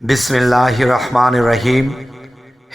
বিসমিল্লাহ রহমান রহিম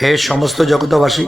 হে সমস্ত জগতবাসী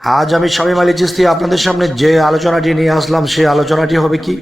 আজ আমি স্বামী মালি চিস্তি আপনাদের সামনে যে আলোচনাটি নিয়ে আসলাম সেই আলোচনাটি হবে কি?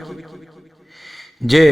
যে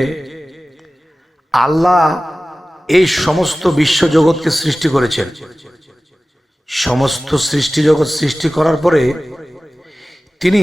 আল্লাহ এই সমস্ত বিশ্ব জগৎকে সৃষ্টি করেছেন। সমস্ত সৃষ্টি জগৎ সৃষ্টি করার পরে তিনি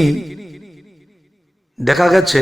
দেখা গেছে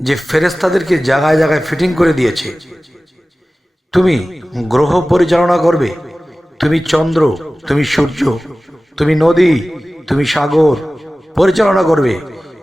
যে ফেরেস্তাদেরকে জায়গায় জায়গায় ফিটিং করে দিয়েছে। তুমি গ্রহ পরিচালনা করবে। তুমি চন্দ্র, তুমি সূর্য, তুমি নদী, তুমি সাগর পরিচালনা করবে।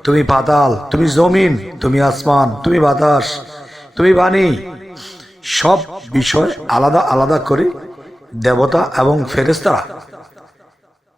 তুমি পাতাল, তুমি জমিন, তুমি আসমান, তুমি বাতাস, তুমি বাণী। সব বিষয় আলাদা আলাদা করে দেবতা এবং ফেরেস্তারা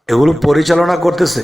এগুলো পরিচালনা করতেছে।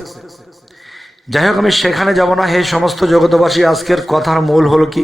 যাই হোক, আমি সেখানে যাব না। হে সমস্ত জগতবাসী আজকের কথার মূল হলো কি?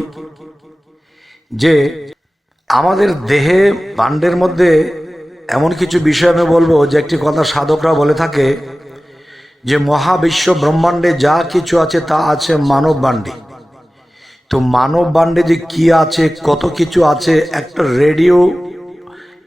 যে আমাদের দেহে, বান্ডের মধ্যে এমন কিছু বিষয় আমি বলব যে একটি কথা সাধকরা বলে থাকে যে মহাবিশ্ব ব্রহ্মাণ্ডে যা কিছু আছে তা আছে মানব বান্ডে। তো মানব বান্ডে যে কি আছে, কত কিছু আছে, একটা রেডিও,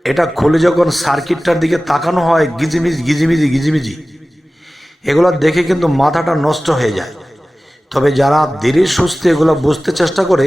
এটা খুলে যখন সার্কিটটার দিকে তাকানো হয়, গিজিমিজি গিজিমিজি গিজিমিজি, এগুলো দেখে কিন্তু মাথাটা নষ্ট হয়ে যায়। তবে যারা ধীরে সুস্থে এগুলো বুঝতে চেষ্টা করে,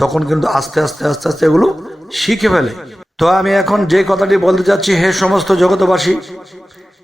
তখন কিন্তু আস্তে আস্তে আস্তে আস্তে এগুলো শিখে ফেলে। তো আমি এখন যে কথাটি বলতে চাচ্ছি, হে সমস্ত জগতবাসী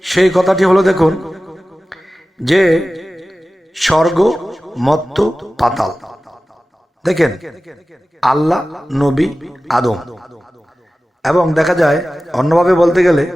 সেই কথাটি হলো দেখুন যে স্বর্গ, মত্ত, পাতাল। দেখেন, আল্লাহ, নবী, আদম। এবং দেখা যায়, অন্যভাবে বলতে গেলে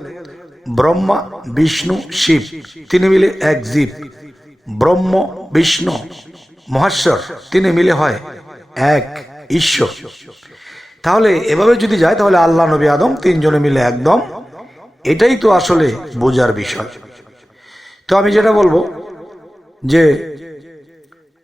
ব্রহ্মা, বিষ্ণু, শিব। তিনি মিলে এক জীব। ব্রহ্ম, বিষ্ণু, মহাশ্বর, তিনি মিলে হয় এক ঈশ্বর। তাহলে এভাবে যদি যায়, তাহলে আল্লাহ নবী আদম তিনজনে মিলে একদম। এটাই তো আসলে বোঝার বিষয়। তো আমি যেটা বলব যে,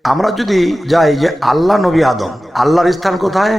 আমরা যদি যাই যে আল্লাহ নবী আদম, আল্লাহর স্থান কোথায়?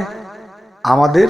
আমাদের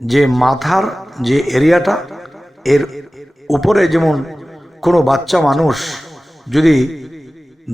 যে মাথার যে এরিয়াটা, এর উপরে যেমন কোনো বাচ্চা মানুষ যদি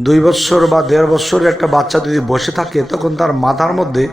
দুই বছর বা দেড় বছরের একটা বাচ্চা যদি বসে থাকে, তখন তার মাথার মধ্যে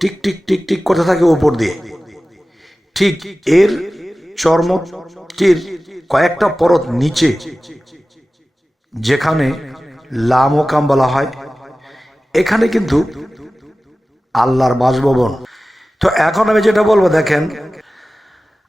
টিক টিক টিক টিক করতে থাকে উপর দিয়ে। ঠিক এর চর্মটির কয়েকটা পরত নিচে, যেখানে লামোকাম বলা হয়। এখানে কিন্তু আল্লাহর বাসভবন। তো এখন আমি যেটা বলব, দেখেন,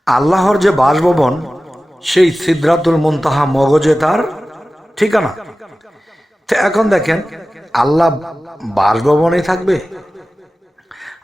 আল্লাহর যে বাসভবন, সেই সিদ্ধাতুল মুনতাহা মগজে তার ঠিকানা। তো এখন দেখেন, আল্লাহ বাসভবনে থাকবে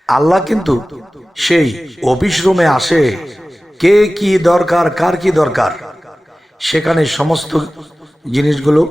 আল্লাহ কিন্তু সেই অফিস রুমে আসে কে কি দরকার, কার কি দরকার। সেখানে সমস্ত জিনিসগুলো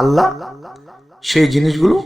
আল্লাহ সেই জিনিসগুলো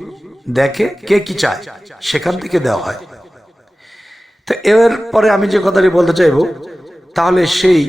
দেখে কে কি চায়, সেখান থেকে দেওয়া হয়। তো এর পরে আমি যে কথাটি বলতে চাইব, তাহলে সেই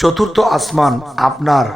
চতুর্থ আসমান আপনার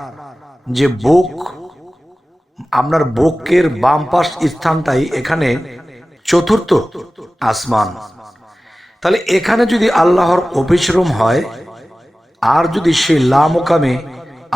যে বুক, আপনার বুকের বাম পাশ স্থানটাই এখানে চতুর্থ আসমান। তাহলে এখানে যদি আল্লাহর অফিস রুম হয়, আর যদি সেই লামোকামে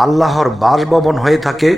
আল্লাহর বাসভবন হয়ে থাকে,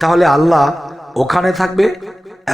তাহলে আল্লাহ ওখানে থাকবে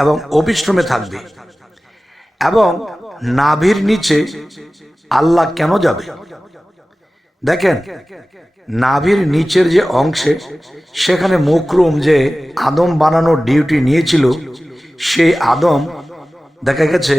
এবং অফিস রুমে থাকবে। এবং নাভির নিচে আল্লাহ কেন যাবে? দেখেন, নাভির নিচের যে অংশে সেখানে মুকরুম যে আদম বানানোর ডিউটি নিয়েছিল, সেই আদম দেখা গেছে,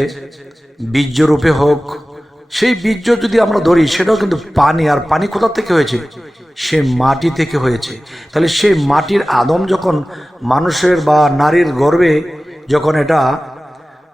বীর্য রূপে হোক, সেই বীর্য যদি আমরা ধরি, সেটাও কিন্তু পানি, আর পানি কোথা থেকে হয়েছে? সে মাটি থেকে হয়েছে। তাহলে সেই মাটির আদম যখন মানুষের বা নারীর গর্বে যখন এটা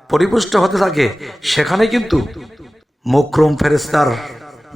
পরিপুষ্ট হতে থাকে, সেখানে কিন্তু মুক্রম ফেরেস্তার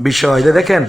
বিষয়। যে দেখেন,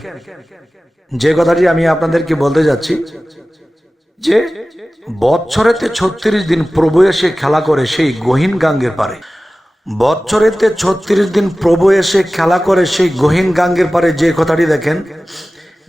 যে কথাটি আমি আপনাদেরকে বলতে যাচ্ছি, যে বৎসরেতে ছত্রিশ দিন প্রভু এসে খেলা করে সেই গহীন গাঙ্গের পারে। বৎসরেতে ছত্রিশ দিন প্রভু এসে খেলা করে সেই গহীন গাঙ্গের পারে যে কথাটি দেখেন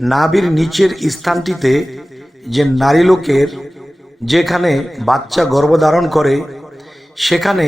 নাবির নিচের স্থানটিতে যে নারী লোকের যেখানে বাচ্চা গর্ভধারণ করে, সেখানে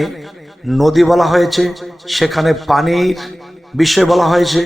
নদী বলা হয়েছে, সেখানে পানির বিষয় বলা হয়েছে,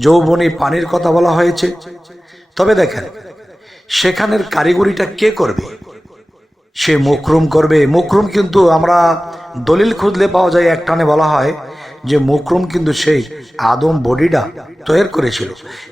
যৌবনী পানির কথা বলা হয়েছে। তবে দেখেন, সেখানের কারিগরিটা কে করবে? সে মুখরুম করবে। মুখরুম কিন্তু আমরা দলিল খুঁজলে পাওয়া যায় একটানে বলা হয় যে মোকরম কিন্তু সেই আদম বডিটা তৈরি করেছিল।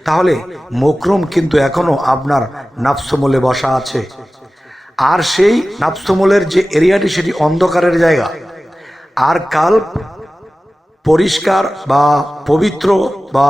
তাহলে মোকরম কিন্তু এখনও আপনার নাফসমলে বসা আছে। আর সেই নাফসমলের যে এরিয়াটি সেটি অন্ধকারের জায়গা। আর কাল পরিষ্কার বা পবিত্র বা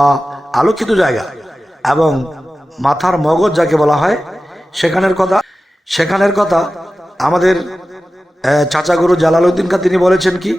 আলোকিত জায়গা এবং মাথার মগজ যাকে বলা হয়, সেখানের কথা সেখানের কথা আমাদের চাচা গুরু জালালউদ্দিন কা তিনি বলেছেন কি?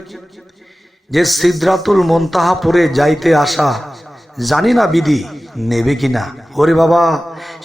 যে সিদ্রাতুল মন্তাহা পরে যাইতে আসা জানি না বিধি, নেবে কিনা ওরে বাবা,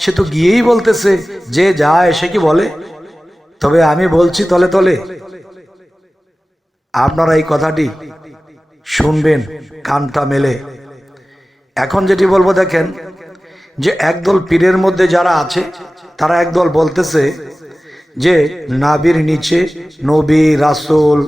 সে তো গিয়েই বলতেছে, যে যায় সে কি বলে? তবে আমি বলছি তলে তলে, আপনারা এই কথাটি শুনবেন, কানটা মেলে। এখন যেটি বলব দেখেন, যে একদল পীরের মধ্যে যারা আছে, তারা একদল বলতেছে যে নাবির নিচে নবী, রাসূল,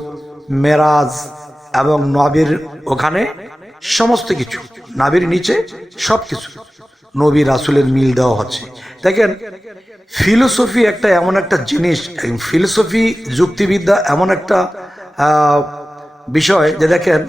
মেরাজ এবং নবীর ওখানে সমস্ত কিছু, নাবির নিচে সব কিছু নবী, রাসুলের মিল দেওয়া হচ্ছে। দেখেন, ফিলোসফি একটা এমন একটা জিনিস ফিলোসফি, যুক্তিবিদ্যা এমন একটা বিষয় যে দেখেন,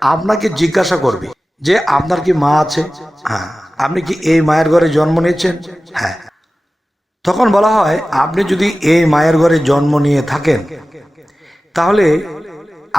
আপনাকে জিজ্ঞাসা করবে যে, আপনার কি মা আছে? হ্যাঁ। আপনি কি এই মায়ের ঘরে জন্ম নিয়েছেন? হ্যাঁ। তখন বলা হয়, আপনি যদি এই মায়ের ঘরে জন্ম নিয়ে থাকেন, তাহলে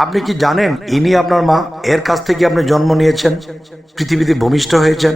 আপনি কি জানেন ইনি আপনার মা? এর কাছ থেকে আপনি জন্ম নিয়েছেন, পৃথিবীতে ভূমিষ্ঠ হয়েছেন।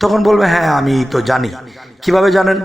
তখন বলবে হ্যাঁ আমি তো জানি। কীভাবে জানেন?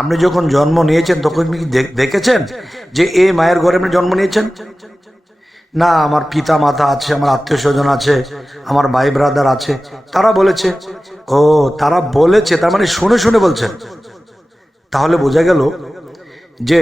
আপনি যখন জন্ম নিয়েছেন, তখন কি দেখেছেন যে এই মায়ের ঘরে আপনি জন্ম নিয়েছেন? না, আমার পিতা মাতা আছে, আমার আত্মীয় স্বজন আছে, আমার ভাই ব্রাদার আছে, তারা বলেছে। ও, তারা বলেছে, তার মানে শুনে শুনে বলছেন। তাহলে বোঝা গেল যে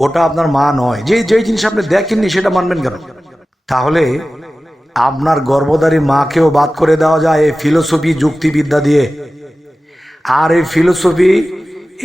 ওটা আপনার মা নয়। যে যেই জিনিস আপনি দেখেননি সেটা মানবেন কেন? তাহলে আপনার গর্ভধারী মাকেও বাদ করে দেওয়া যায় এই ফিলোসফি যুক্তিবিদ্যা দিয়ে। আর এই ফিলোসফি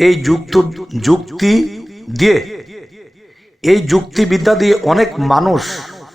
এই যুক্ত, যুক্তি দিয়ে, এই যুক্তিবিদ্যা দিয়ে অনেক মানুষ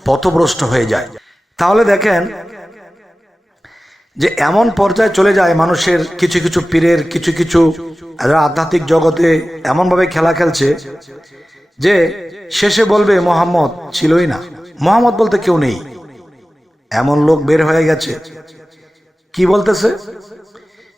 পথভ্রষ্ট হয়ে যায়। তাহলে দেখেন যে এমন পর্যায়ে চলে যায় মানুষের কিছু কিছু পীরের, কিছু কিছু যারা আধ্যাত্মিক জগতে এমনভাবে খেলা খেলছে যে শেষে বলবে, মোহাম্মদ ছিলই না। মোহাম্মদ বলতে কেউ নেই। এমন লোক বের হয়ে গেছে। কি বলতেছে?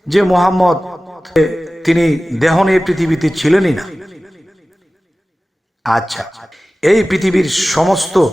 যে মোহাম্মদ, তিনি দেহ নিয়ে পৃথিবীতে ছিলেনই না। আচ্ছা এই পৃথিবীর সমস্ত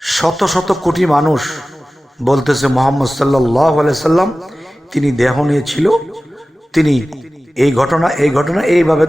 শত শত কোটি মানুষ বলতেছে, মোহাম্মদ সাল্লাহ সাল্লাম, তিনি দেহ নিয়ে ছিল তিনি এই ঘটনা এই ঘটনা এইভাবে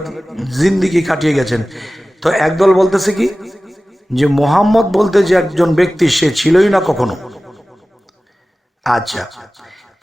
জিন্দিগি কাটিয়ে গেছেন। তো একদল বলতেছে কি, যে মোহাম্মদ বলতে যে একজন ব্যক্তি, সে ছিলই না কখনো। আচ্ছা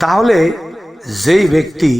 তাহলে যেই ব্যক্তি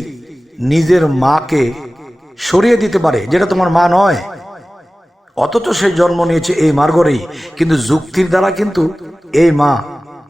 নিজের মাকে সরিয়ে দিতে পারে, যেটা তোমার মা নয়, অথচ সে জন্ম নিয়েছে এই মার্গরেই, কিন্তু যুক্তির দ্বারা কিন্তু এই মা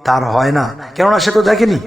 তার হয় না। কেননা সে তো দেখেনি।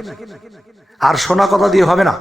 আর শোনা কথা দিয়ে হবে না।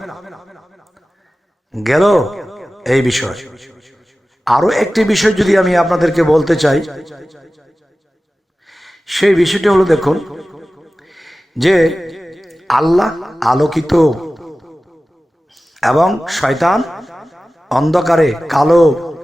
গেল এই বিষয়। আরও একটি বিষয় যদি আমি আপনাদেরকে বলতে চাই, সেই বিষয়টি হলো দেখুন যে আল্লাহ আলোকিত এবং শয়তান অন্ধকারে কালো।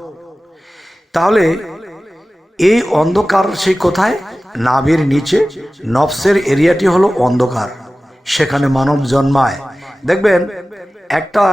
তাহলে এই অন্ধকার সেই কোথায়? নাভির নিচে। নফসের এরিয়াটি হলো অন্ধকার। সেখানে মানব জন্মায়। দেখবেন একটা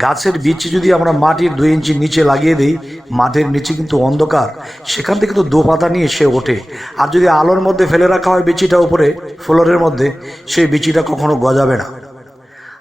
গাছের বীজ যদি আমরা মাটির দুই ইঞ্চি নিচে লাগিয়ে দিই, মাটির নিচে কিন্তু অন্ধকার। সেখান থেকে তো দো পাতা নিয়ে সে ওঠে। আর যদি আলোর মধ্যে ফেলে রাখা হয় বিচিটা উপরে, ফ্লোরের মধ্যে, সেই বিচিটা কখনো গজাবে না।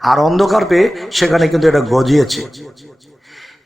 আর অন্ধকার পেয়ে সেখানে কিন্তু এটা গজিয়েছে।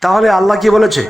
তাহলে আল্লাহ কি বলেছে?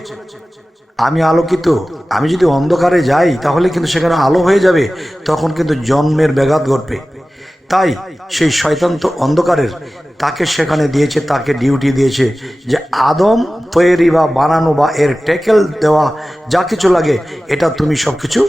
আমি আলোকিত, আমি যদি অন্ধকারে যাই, তাহলে কিন্তু সেখানে আলো হয়ে যাবে, তখন কিন্তু জন্মের ব্যাঘাত ঘটবে। তাই সেই শয়তান তো অন্ধকারের তাকে সেখানে দিয়েছে, তাকে ডিউটি দিয়েছে যে আদম তৈরি বা বানানো বা এর টেকেল দেওয়া যা কিছু লাগে, এটা তুমি সবকিছু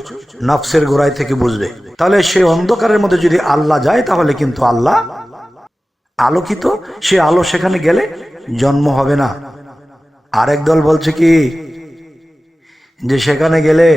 নফসের গোড়ায় থেকে বুঝবে। তাহলে সেই অন্ধকারের মধ্যে যদি আল্লাহ যায়, তাহলে কিন্তু আল্লাহ আলোকিত, সে আলো সেখানে গেলে জন্ম হবে না। আরেক দল বলছে কি, যে সেখানে গেলে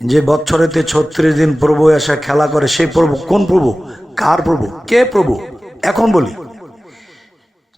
যে বছরেতে ছত্রিশ দিন প্রভু এসে খেলা করে, সেই প্রভু কোন প্রভু? কার প্রভু? কে প্রভু? এখন বলি।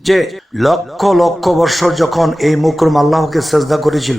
যে লক্ষ লক্ষ বৎসর যখন এই মুকরম আল্লাহকে সেজদা করেছিল,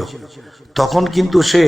তখন কিন্তু সে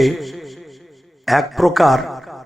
এক প্রকার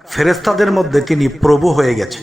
ফেরেস্তাদের মধ্যে তিনি প্রভু হয়ে গেছে,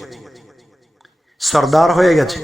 সর্দার হয়ে গেছে।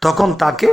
তখন তাকে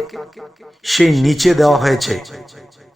সেই নিচে দেওয়া হয়েছে,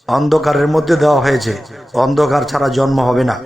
অন্ধকারের মধ্যে দেওয়া হয়েছে। অন্ধকার ছাড়া জন্ম হবে না।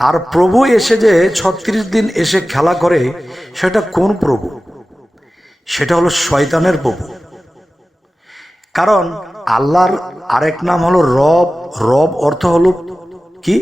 আর প্রভু এসে যে ছত্রিশ দিন এসে খেলা করে, সেটা কোন প্রভু? সেটা হলো শয়তানের প্রভু। কারণ আল্লাহর আরেক নাম হলো রব। রব অর্থ হলো কি?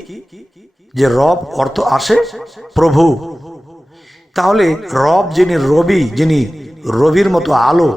যে রব অর্থ আসে প্রভু। তাহলে রব যিনি রবি, যিনি রবির মতো আলো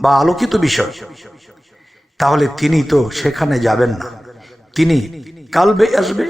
বা আলোকিত বিষয়, তাহলে তিনি তো সেখানে যাবেন না। তিনি কালবে আসবে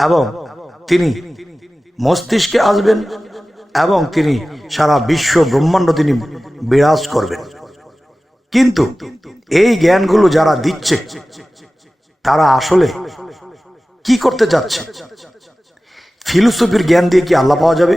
এবং তিনি মস্তিষ্কে আসবেন এবং তিনি সারা বিশ্ব ব্রহ্মাণ্ড তিনি বিরাজ করবেন। কিন্তু এই জ্ঞানগুলো যারা দিচ্ছে, তারা আসলে কি করতে যাচ্ছে? ফিলোসফির জ্ঞান দিয়ে কি আল্লাহ পাওয়া যাবে?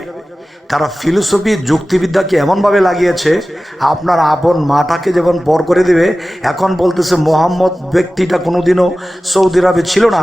তারা ফিলোসফি যুক্তিবিদ্যাকে এমনভাবে লাগিয়েছে, আপনার আপন মাটাকে যেমন পর করে দেবে, এখন বলতেছে মোহাম্মদ ব্যক্তিটা কোনোদিনও সৌদি আরবে ছিল না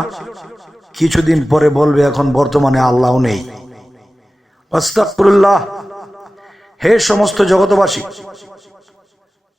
কিছুদিন পরে বলবে, এখন বর্তমানে আল্লাহ নেই। হে সমস্ত জগতবাসী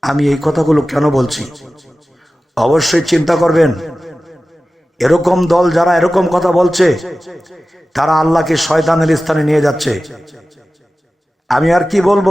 আমি এই কথাগুলো কেন বলছি? অবশ্যই চিন্তা করবেন। এরকম দল যারা এরকম কথা বলছে, তারা আল্লাহকে শয়তানের স্থানে নিয়ে যাচ্ছে। আমি আর কি বলব?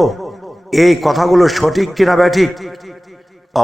এই কথাগুলো সঠিক কিনা ব্যাঠিক?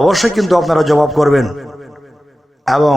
অবশ্যই কিন্তু আপনারা জবাব করবেন। এবং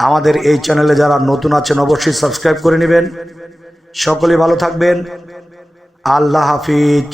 আমাদের এই চ্যানেলে যারা নতুন আছেন অবশ্যই সাবস্ক্রাইব করে নেবেন। সকলে ভালো থাকবেন। আল্লাহ হাফিজ।